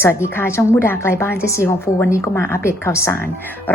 สวัสดีค่ะ ช่องมุดาไกลบ้านเจสีของฟูวันนี้ก็มาอัปเดตข่าวสาร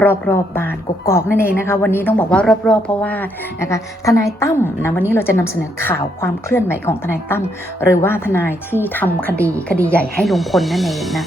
รอบๆบบ้านกกอกนั่นเองนะคะ วันนี้ต้องบอกว่ารอบๆ เพราะว่านะคะทนายตั้มนะวันนี้เราจะนำเสนอข่าวความเคลื่อนไหวของทนายตั้มหรือว่าทนายที่ทำคดีคดีใหญ่ให้ลุงพลนั่นเองนะ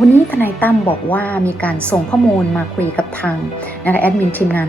วันนี้ทนายตั้มบอกว่ามีการส่งข้อมูลมาคุยกับทางนะคะแอดมินทีมงาน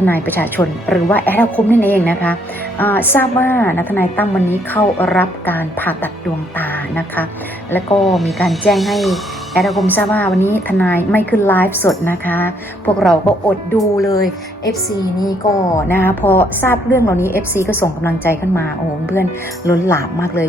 ทนายประชาชน หรือว่าแอดอาคมนั่นเองนะคะทราบว่านะทนายตั้มวันนี้เข้ารับการผ่าตัดดวงตานะคะ แล้วก็มีการแจ้งให้ แอดคมทราบว่าวันนี้ทนายไม่ขึ้นไลฟ์สดนะคะ พวกเราก็อดดูเลย FC นี่ก็นะคะพอทราบเรื่องเหล่านี้ FC ก็ส่งกำลังใจขึ้นมาโอ้เพื่อนล้นหลามมากเลย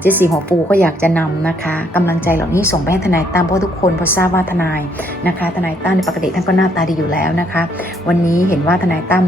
เจสซี่หัวปูก็อยากจะนำนะคะกำลังใจเหล่านี้ส่งไปให้ทนายตั้มเพราะทุกคนพอทราบว่าทนายนะคะ ทนายตั้มในปกติท่านก็หน้าตาดีอยู่แล้วนะคะ วันนี้เห็นว่าทนายตั้ม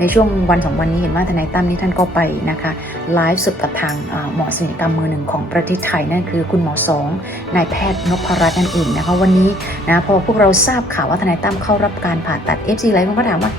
ในช่วงวันสองวันนี้เห็นว่าทนายตั้มนี่ท่านก็ไปนะคะไลฟ์สดกับทางหมอศัลยกรรมมือหนึ่งของประเทศไทยนั่นคือคุณหมอสองนายแพทย์นพรัตกันเองนะคะวันนี้นะพอพวกเราทราบข่าวว่าทนายตั้มเข้ารับการผ่าตัด FC หลายคนก็ถามว่า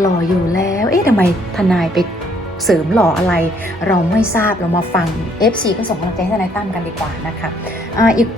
หล่ออยู่แล้ว เอ๊ะทำไมทนายไปเสริมหล่ออะไร เราไม่ทราบเรามาฟัง FC ก็ส่งกำลังใจให้ทนายตั้มกันดีกว่านะคะอ่าอีก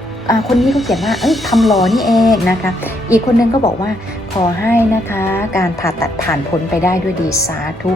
คนนี้เขาเขียนว่าเอ้ยทำหลอนี่เองนะคะ อีกคนนึงก็บอกว่าขอให้นะคะ การผ่าตัดผ่านพ้นไปได้ด้วยดีสาธุ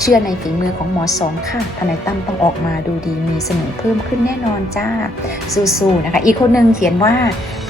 เชื่อในฝีมือของหมอสองค่ะทนายตั้มต้องออกมาดูดีมีเสนอเพิ่มขึ้นแน่นอนจ้าสู้ๆนะคะ อีกคนนึงเขียนว่า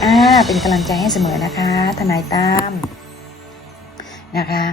อ่าเป็นกำลังใจให้เสมอนะคะ ทนายตั้ม นะคะ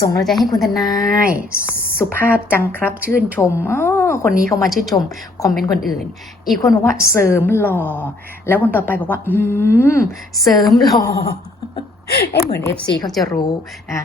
ส่งกำลังใจให้คุณทนาย สุภาพจังครับชื่นชมออคนนี้เขามาชื่นชม คอมเมนต์คนอื่น อีกคนบอกว่าเสริมหล่อ แล้วคนต่อไปบอกว่า อืมเสริมหล่อเอ้เหมือน FC เขาจะรู้นะ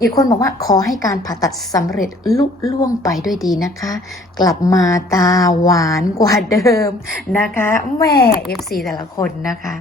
อีกคนบอกว่าขอให้การผ่าตัดสำเร็จลุล่วงไปด้วยดีนะคะ กลับมาตาหวานกว่าเดิมนะคะแม่ FC แต่ละคนนะคะ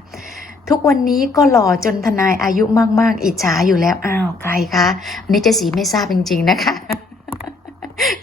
ทุกวันนี้ก็หล่อจนทนายอายุมาก ๆ อิจฉาอยู่แล้วอ้าวใครคะอันนี้เจสีไม่ทราบจริง ๆ นะคะ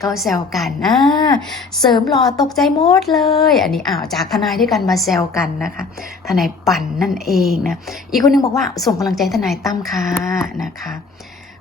เก็แซวกันอ่าเสริมหล่อตกใจหมดเลย อันนี้อ้าวจากทนายด้วยกันมาแซวกันนะคะ ทนายปั่นนั่นเองนะ อีกคนนึงบอกว่าส่งกำลังใจทนายตั้มค่ะนะคะ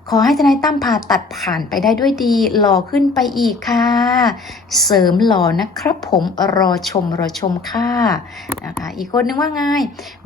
ขอให้ทนายตั้มผ่าตัดผ่านไปได้ด้วยดี หล่อขึ้นไปอีกค่ะ เสริมหล่อนะครับผมรอชมรอชมค่ะนะคะอีกคนนึงว่าไง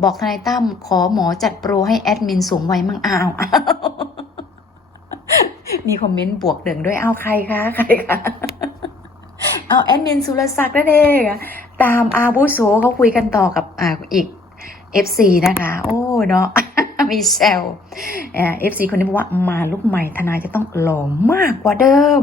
บอกทนายตั้มขอหมอจัดโปรให้แอดมินสูงไวัยมั่งอ้าวมีคอมเมนต์บวกเดืองด้วยเอาใครคะใครคะเอาแอดมินสุรศักดิ์นั่นเองอะตามอาบุโสเขาคุยกันต่อกับอ่าอีก FC นะคะ โอ้เนาะ มีแซวเอฟซีคนนี้บอกว่ามาลุกใหม่ทนายจะต้องหล่อมากกว่าเดิม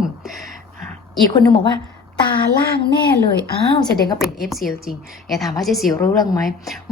อีกคนนึงบอกว่าตาล่างแน่เลย อ้าวแสดงก็เป็น FC จริงอย่าถามว่าเจสิวรู้เรื่องไหม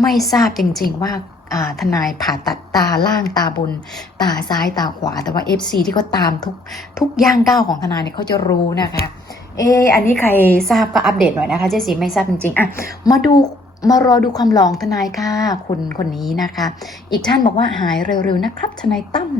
ไม่ทราบจริง ๆว่าอ่าทนายผ่าตัดตาล่างตาบน ตาซ้ายตาขวา แต่ว่า FC ที่เขาตามทุกทุกย่างก้าวของทนายเนี่ยเขาจะรู้นะคะ เอออันนี้ใครทราบก็อัปเดตหน่อยนะคะ เจสีไม่ทราบจริงๆอะมาดู มารอดูความหลองทนายค่ะคุณคนนี้นะคะ อีกท่านบอกว่าหายเร็วๆนะครับทนายตั้ม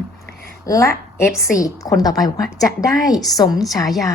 และ F4 คนต่อไปบอกว่าจะได้สมฉายา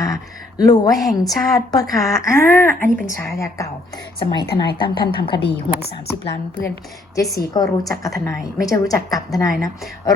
หลัวแห่งชาติปะคะอ่าอันนี้เป็นฉายาเก่า สมัยทนายตั้มท่านทำคดีหวย30 ล้านเพื่อนเจสีก็รู้จักกับทนาย ไม่ใช่รู้จักกับทนายนะ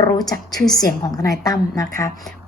รู้จักชื่อเสียงของทนายตั้มนะคะ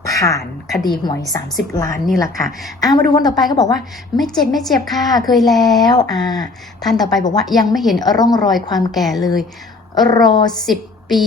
ผ่านคดีหวย 30 ล้านนี่แหละค่ะอ่ามาดูคนต่อไปก็บอกว่า ไม่เจ็บไม่เจ็บค่ะเคยแล้วอ่าท่านต่อไปบอกว่ายังไม่เห็นร่องรอยความแก่เลยรอสิบ ปี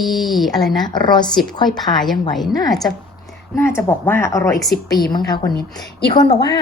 อะไรนะ รอสิบค่อยผ่ายังไหวน่าจะน่าจะบอกว่ารออีกสิบปีมั้งคะคนนี้ อีกคนบอกว่า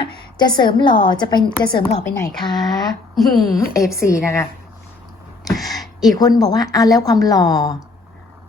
จะเสริมหล่อจะไปจะเสริมหล่อไปไหนคะเอฟซีนะคะ อีกคนบอกว่าเอาแล้วความหล่อ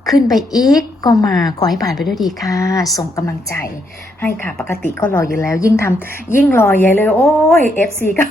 ขึ้นไปอีกก็มาขอให้ผ่านไปด้วยดีค่ะ ส่งกำลังใจ ให้ค่ะปกติก็รออยู่แล้ว ยิ่งทำยิ่งรอใหญ่เลย โอ้ยเอฟซีก็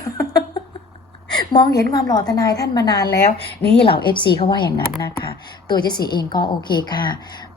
มองเห็นความหล่อทนายท่านมานานแล้ว นี่เหล่า FC เขาว่าอย่างนั้นนะคะ ตัวเจสีเองก็โอเคค่ะ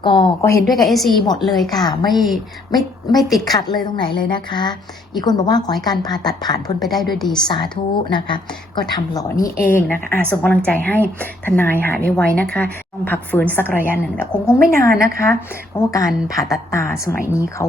ก็ก็เห็นด้วยกับ FC หมดเลยค่ะ ไม่ไม่ไม่ติดขัดเลยตรงไหนเลยนะคะ อีกคนบอกว่าขอให้การผ่าตัดผ่านพ้นไปได้ด้วยดีสาธุนะคะ ก็ทำหล่อนี่เองนะคะอะส่งกำลังใจให้ทนายหายไวๆนะคะ ต้องพักฟื้นสักระยะหนึ่งแต่คงคงไม่นานนะคะ เพราะว่าการผ่าตัดตาสมัยนี้เขา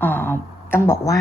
เอ่อต้องบอกว่า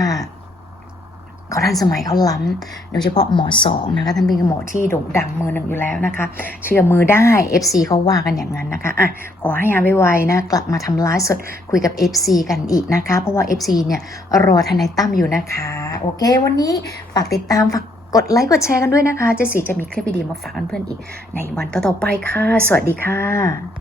เขาทันสมัยเขาล้ำโดยเฉพาะหมอสองนะคะท่านเป็นหมอที่โด่งดังมือหนึ่งอยู่แล้วนะคะ เชื่อมือได้ FC เขาว่ากันอย่างนั้นนะคะอะขอให้งานไวๆนะกลับมาทำไลฟ์สดคุยกับ FC กันอีกนะคะ เพราะว่า FC เนี่ยรอทนายตั้มอยู่นะคะ โอเค วันนี้ฝากติดตามฝากกดไลค์กดแชร์กันด้วยนะคะ เจสีจะมีคลิปดีๆมาฝากเพื่อนๆอีก ในวันต่อๆไปค่ะ สวัสดีค่ะ